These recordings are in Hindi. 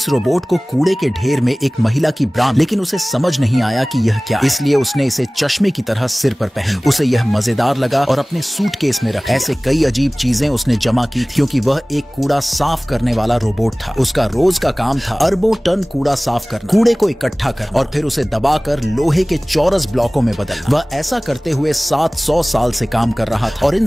इस रोबोट को कूड़े के ढेर में एक महिला की ब्रांड, लेकिन उसे समझ नहीं आया कि यह क्या इसलिए उसने इसे चश्मे की तरह सिर पर पहन उसे यह मज़ेदार लगा और अपने सूटकेस में रखा। ऐसे कई अजीब चीज़ें उसने जमा की क्योंकि वह एक कूड़ा साफ़ करने वाला रोबोट था। उसका रोज का काम था अरबों टन कूड़ा साफ़ करना। कूड़े को इकट्ठा कर और फिर उसे दबाकर लोहे के चौरस ब्लॉकों में बदल वह ऐसा करते हुए सात सौ साल से काम कर रहा था और इन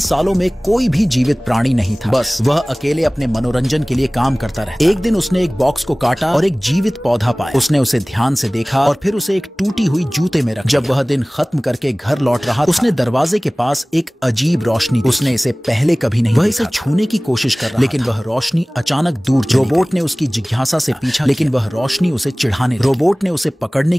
सालों में कोई भी जीवित प्राणी नहीं था। बस वह अकेले अपने मनोरंजन के लिए काम करता रहा। एक दिन उसने एक बॉक्स को काटा और एक जीवित पौधा पाया। उसने उसे ध्यान से देखा और फिर उसे एक टूटी हुई जूते में रखा जब वह दिन खत्म करके घर लौट रहा उसने दरवाजे के पास एक अजीब रोशनी उसने इसे पहले कभी नहीं वह इसे छूने की कोशिश कर रहा लेकिन वह रोशनी अचानक दूर रोबोट ने उसकी जिज्ञासा से पीछा लेकिन वह रोशनी उसे चिढ़ाने रोबोट ने उसे पकड़ने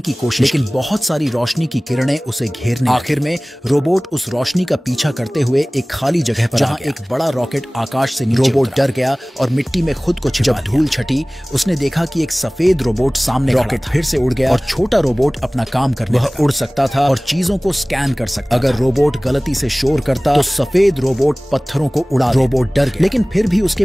की कोशिश लेकिन बहुत सारी रोशनी की किरणें उसे घेरने आखिर में रोबोट उस रोशनी का पीछा करते हुए एक खाली जगह पर जहाँ एक बड़ा रॉकेट आकाश से रोबोट डर गया और मिट्टी में खुद को जब धूल छटी उसने देखा कि एक सफ़ेद रोबोट सामने रॉकेट फिर से उड़ गया और छोटा रोबोट अपना काम करने वह उड़ सकता था और चीज़ों को स्कैन कर सकता अगर रोबोट गलती से शोर करता तो सफ़ेद रोबोट पत्थरों को उड़ा रोबोट डर गया। लेकिन फिर भी उसके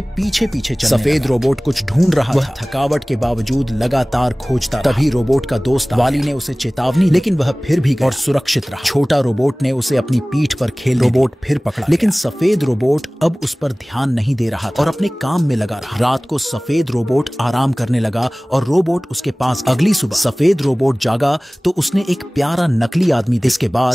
पीछे पीछे सफ़ेद रोबोट कुछ ढूंढ रहा वह थकावट के बावजूद लगातार खोजता तभी रोबोट का दोस्त वाली ने उसे चेतावनी लेकिन वह फिर भी और सुरक्षित रहा। छोटा रोबोट ने उसे अपनी पीठ पर खेल रोबोट फिर पकड़ा लेकिन सफ़ेद रोबोट अब उस पर ध्यान नहीं दे रहा था। और अपने काम में लगा रहा। रात को सफ़ेद रोबोट आराम करने लगा और रोबोट उसके पास अगली सुबह सफ़ेद रोबोट जागा तो उसने एक प्यारा नकली आदमी इसके बाद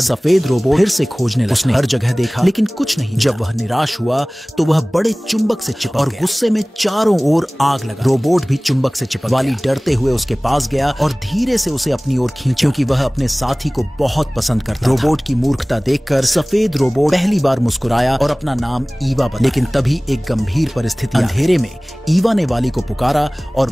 सफ़ेद रोबोट फिर से खोजने लगा। उसने हर जगह देखा लेकिन कुछ नहीं जब वह निराश हुआ तो वह बड़े चुंबक से चिपक और गुस्से में चारों ओर आग लगा। रोबोट भी चुंबक से चिपक वाली डरते हुए उसके पास गया और धीरे से उसे अपनी ओर खींचा। क्योंकि वह अपने साथी को बहुत पसंद करता रोबोट की मूर्खता देखकर सफ़ेद रोबोट पहली बार मुस्कुराया और अपना नाम ईवा बना। लेकिन तभी एक गंभीर परिस्थिति अंधेरे में ईवा ने वाली को पुकारा और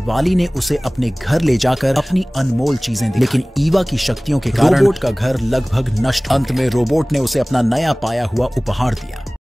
वाली ने उसे अपने घर ले जाकर अपनी अनमोल चीज़ें दी। लेकिन ईवा की शक्तियों के कारण रोबोट का घर लगभग नष्ट। अंत में रोबोट ने उसे अपना नया पाया हुआ उपहार दिया।